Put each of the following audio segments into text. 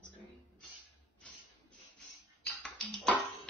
That's great.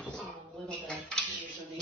Just a little bit usually.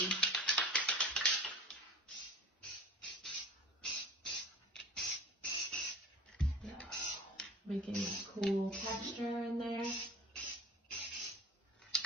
Making that cool texture in there.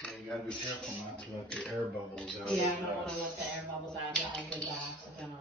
Yeah, you gotta be careful not to let the air bubbles out. Yeah, I don't want to let the air bubbles out of the good bath if I'm.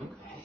Okay.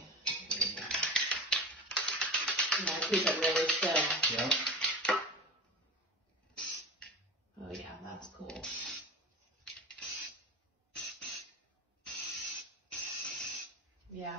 And I keep it really still. Yeah. Oh yeah, that's cool. Yeah.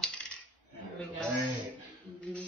There we go. Right. Mm-hmm.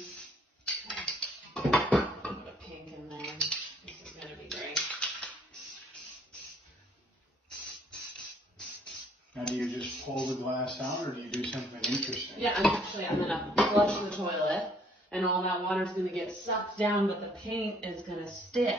Put a pink in there. This is gonna be great. Now, do you just pull the glass out, or do you do something interesting? Yeah, I'm actually I'm gonna flush the toilet, and all that water's gonna get sucked down, but the paint is gonna stick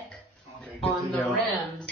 Okay, on the yellow. rims.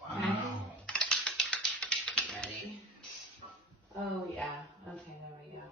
Wow. Ready? Oh yeah. Okay, there we go.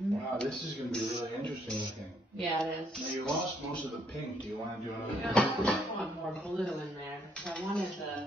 hmm Wow, this is gonna be really interesting looking. Yeah, it is. Now, you lost most of the pink. Do you want to do another? Yeah, I just want more blue in there because I wanted the.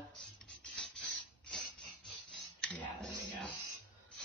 Yeah, there we go.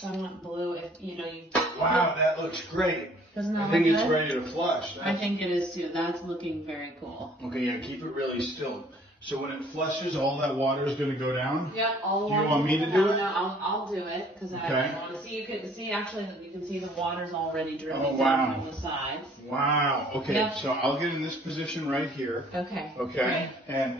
So I want blue. If you know you. Wow, that looks great. Doesn't that I think look it's good? ready to flush. I think it is too. That's looking very cool. Okay, yeah, keep it really still. So when it flushes, all that water is gonna go down? Yep. All Do you want me to do it? No, I'll, I'll do it because Okay. I want to see. You can see actually you can see the water's already oh, dripping Oh, wow. down from the sides. Wow, okay, Yep. so I'll get in this position right here, Okay. okay? And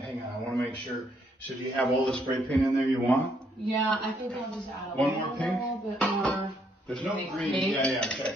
hang on, I wanna make sure, so do you have all the spray paint in there you want? Yeah, I think I'll just add a One little more pink? bit more. There's no Make green, pink? yeah, yeah, okay.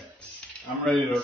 I'm ready to,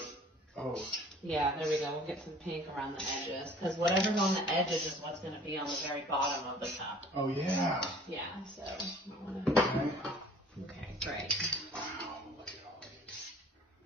oh, Yeah, there we go. We'll get some pink around the edges because whatever's on the edges is what's going to be on the very bottom of the cup. oh yeah. Yeah, so. Okay. Okay, great. Wow, look at all these.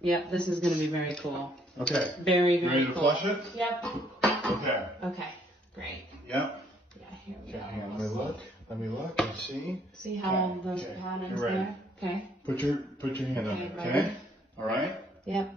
Yep, this is going to be very cool. Okay, Very, you very ready to flush it? Yep. Okay, Okay, great. yep. Yeah, here we Okay, go. hang on, let me look, let me look and see. See how all Okay, those okay, patterns there? Okay. Put your, put your hand on it, ready? okay? All right? Yep.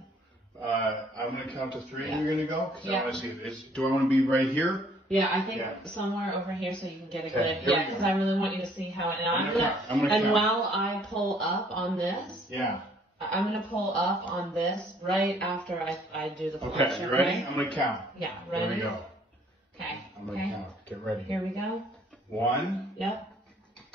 Uh, I'm gonna count to three and Yeah. you're gonna go? 'Cause Yeah. I wanna see, if it's, do I wanna be right here? Yeah, I think Yeah. somewhere over here so you can get a Okay, good. Yeah, because I really want you to see how it. And I'm, I'm gonna. gonna I'm gonna and count. while I pull up on this, Yeah, I'm gonna pull up on this right after I, I do the okay, you ready? I'm gonna count. Yeah, ready. Here we go. Okay. I'm gonna Okay. count, get ready. Here we go. One, Yep.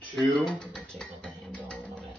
two, I'm gonna jiggle the handle a little bit.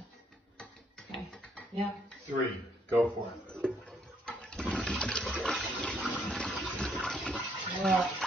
Okay. Yep. three, go for it. Well,